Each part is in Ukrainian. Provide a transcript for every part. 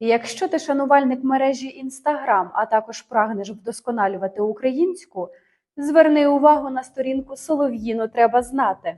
Якщо ти шанувальник мережі Instagram, а також прагнеш вдосконалювати українську, зверни увагу на сторінку Солов'їну треба знати.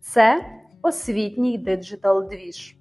Це освітній диджитал двіж.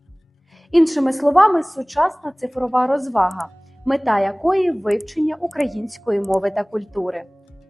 Іншими словами, сучасна цифрова розвага, мета якої вивчення української мови та культури.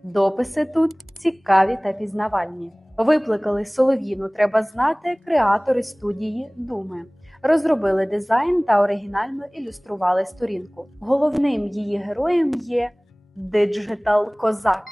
Дописи тут цікаві та пізнавальні. Викликали Солов'їну треба знати креатори студії Думи. Розробили дизайн та оригінально ілюстрували сторінку. Головним її героєм є Диджитал Козак.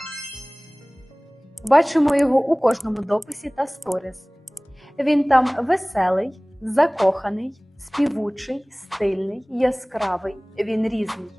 Бачимо його у кожному дописі та сторіс. Він там веселий, закоханий, співучий, стильний, яскравий. Він різний,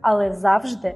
але завжди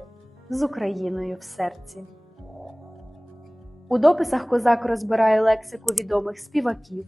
з Україною в серці. У дописах козак розбирає лексику відомих співаків,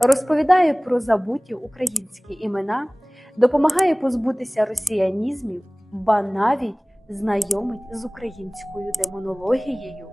розповідає про забуті українські імена, допомагає позбутися росіянізмів, ба навіть знайомить з українською демонологією.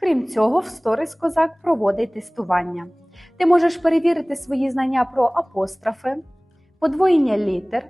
Крім цього, в сторіс козак проводить тестування. Ти можеш перевірити свої знання про апострофи, подвоєння літер,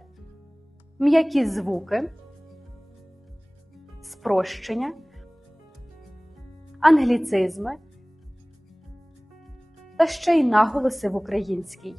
м'які звуки, спрощення, англіцизми та ще й наголоси в українській.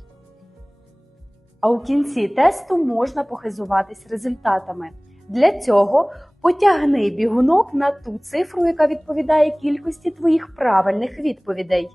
А у кінці тесту можна похизуватись результатами. Для цього потягни бігунок на ту цифру, яка відповідає кількості твоїх правильних відповідей.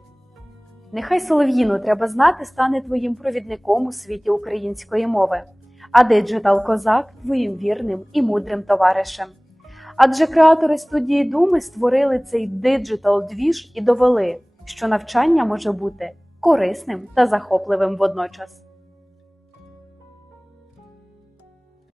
Нехай Солов'їну треба знати стане твоїм провідником у світі української мови, а диджитал козак твоїм вірним і мудрим товаришем. Адже креатори студії Думи створили цей диджитал двіж і довели, що навчання може бути корисним та захопливим водночас.